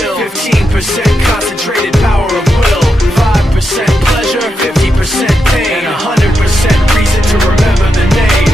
skill 15% concentrated power of will. 5% pleasure, 50% pain. And 100% reason to remember the name.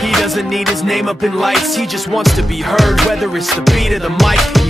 He doesn't need his name up in lights. He just wants to be heard, whether it's the beat or the mic.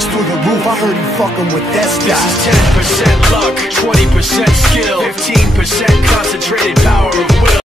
stocks through the roof, I heard he fucking with that This is 10% luck, 20% skill 15% concentrated power of will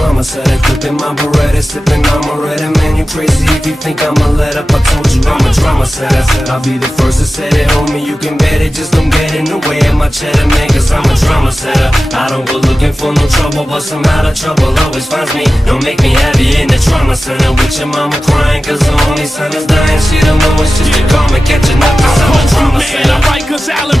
said I clipping my Beretta, sipping on my Beretta Man, you crazy if you think I'ma let up. I told you I'm a drama set I said I'll be the first to say it, homie You can bet it, just don't get in the way of my cheddar Man, cause I'm a drama setter. I don't go looking for no trouble But somehow the trouble always finds me. Don't make me happy in the trauma center With your mama crying cause the only son is dying. She don't know it's just a karma catching up Cause I'm a drama Man, setter. I write cause Alan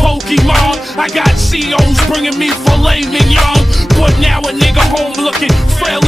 Pokemon. I got COs bringing me filet mignon. But now a nigga home looking frail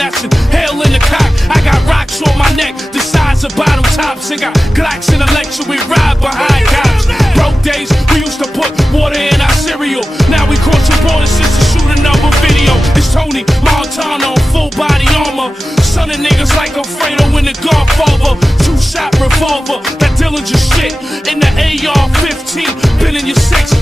an hail in the cock. I got rocks on my neck the size of bottle tops. And got Glocks in the Lexus we ride behind cops. Broke days we used to put water in our cereal. Now we cross the border since to shoot another video. It's Tony Montana on full body armor. Son of niggas like Alfredo in the Godfather Two shot revolver, that Derringer shit In the AR-15, been in your six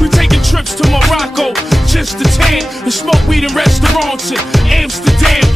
We taking trips to Morocco, just to tan And smoke weed in restaurants in Amsterdam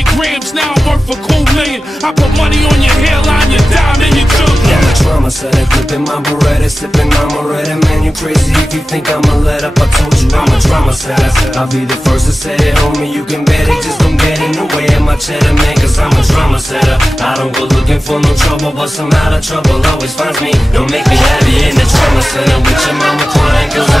grams, now I'm worth a cool million I put money on your hairline, your dime, and your jewelry I'm a drama setter, clipping my Beretta, sipping on my Beretta Man, you crazy if you think I'ma let up I told you I'm a drama setter. I'll be the first to say it, homie, you can bet it. Just don't get in the way of my cheddar, man, cause I'm a drama setter. I don't go looking for no trouble, but somehow the trouble always finds me. Don't make me happy in the trauma center With your mama crying cause the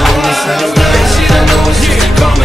only son is dying She don't know it's just a karma